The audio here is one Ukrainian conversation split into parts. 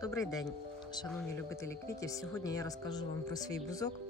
Добрий день, шановні любителі квітів. Сьогодні я розкажу вам про свій бузок,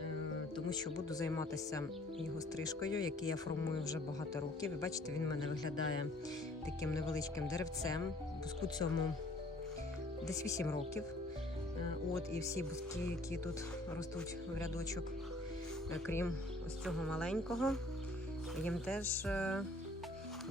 е, тому що буду займатися його стрижкою, який я формую вже багато років. Ви бачите, він в мене виглядає таким невеличким деревцем. Бузку цьому десь 8 років. Е, От і всі бузки, які тут ростуть в рядочок, е, крім ось цього маленького, їм теж е,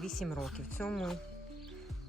8 років. Цьому,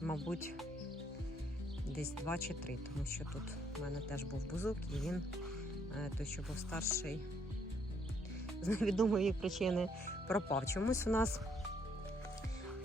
мабуть, десь 2 чи 3, тому що тут в мене теж був бузок, і він, е, той, що був старший, з невідомої причини пропав. Чомусь у нас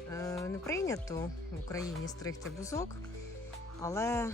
е, не прийнято в Україні стригти бузок, але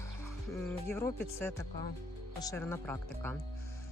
в Європі це така поширена практика.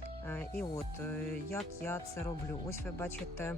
Е, І от як я це роблю? Ось ви бачите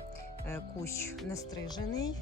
кущ не стрижений,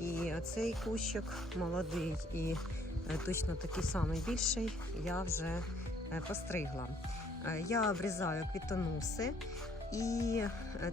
і цей кущик молодий і е, точно такий самий більший я вже е, постригла. Е, Я обрізаю квітоноси. І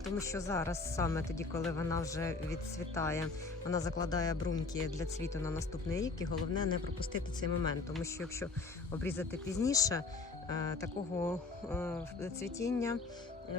тому що зараз, саме тоді, коли вона вже відцвітає, вона закладає бруньки для цвіту на наступний рік. І головне не пропустити цей момент, тому що якщо обрізати пізніше, такого цвітіння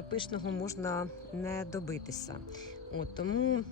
пишного можна не добитися. От тому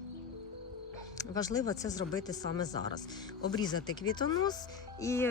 важливо це зробити саме зараз. Обрізати квітонос і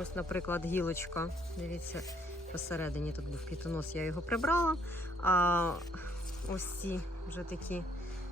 ось, наприклад, гілочка. Дивіться, посередині тут був квітонос, я його прибрала. А ось ці вже такі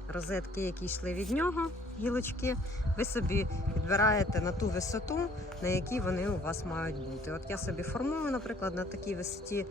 розетки, які йшли від нього, гілочки, ви собі підбираєте на ту висоту, на якій вони у вас мають бути. От я собі формую, наприклад, на такій висоті.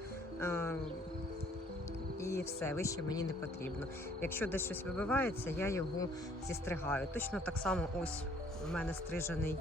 І все, вище мені не потрібно. Якщо десь щось вибивається, я його зістригаю. Точно так само ось у мене стрижений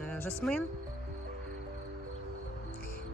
е, жасмин,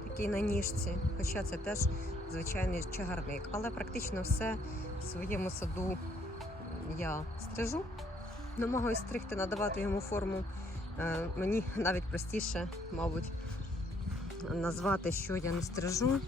такий на ніжці. Хоча це теж звичайний чагарник. Але практично все в своєму саду я стрижу. Намагаюсь стригти, надавати йому форму. Е, Мені навіть простіше, мабуть, назвати, що я не стрижу,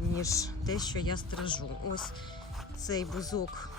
ніж те, що я стрижу. Ось цей бузок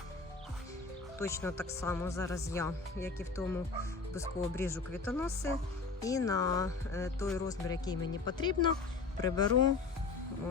точно так само зараз я, як і в тому бузку, обріжу квітоноси. І на е, той розмір, який мені потрібно, приберу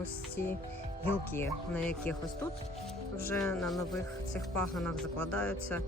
ось ці гілки, на яких ось тут вже на нових цих пагонах закладаються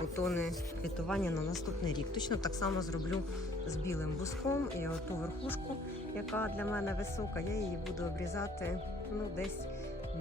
бутони квітування на наступний рік. Точно так само зроблю з білим буском і оту верхушку, яка для мене висока, я її буду обрізати ну, десь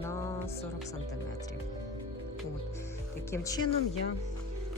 на 40 сантиметрів. От. Таким чином я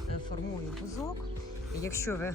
е, формую бузок. Якщо ви е,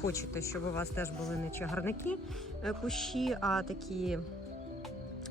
хочете, щоб у вас теж були не чагарники е, кущі, а такі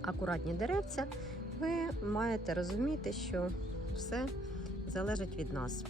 акуратні деревця, ви маєте розуміти, що все залежить від нас.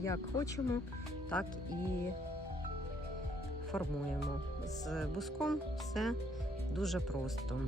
Як хочемо, так і формуємо. З буском все дуже просто.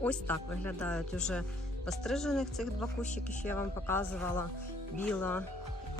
Ось так виглядають уже пострижених цих два кущики, що я вам показувала. Біла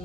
і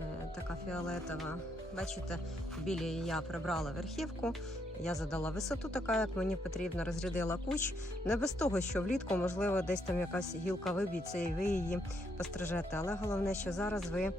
е, така фіолетова. Бачите, білі я прибрала верхівку, я задала висоту, така як мені потрібно, розрядила куч. Не без того, що влітку, можливо, десь там якась гілка виб'ється і ви її пострижете. Але головне, що зараз ви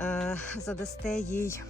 е, задасте їй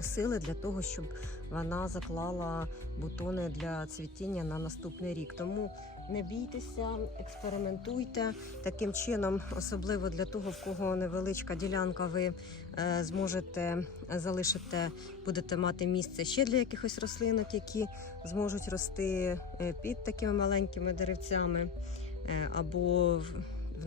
сили для того, щоб вона заклала бутони для цвітіння на наступний рік. Тому не бійтеся, експериментуйте таким чином, особливо для того, в кого невеличка ділянка, ви е, зможете залишити, будете мати місце ще для якихось рослинок, які зможуть рости е, під такими маленькими деревцями е, або в,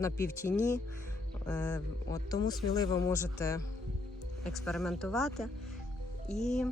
напівтіні. От, тому сміливо можете експериментувати і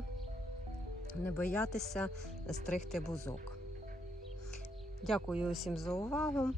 не боятися стригти бузок. Дякую усім за увагу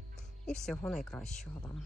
і всього найкращого вам.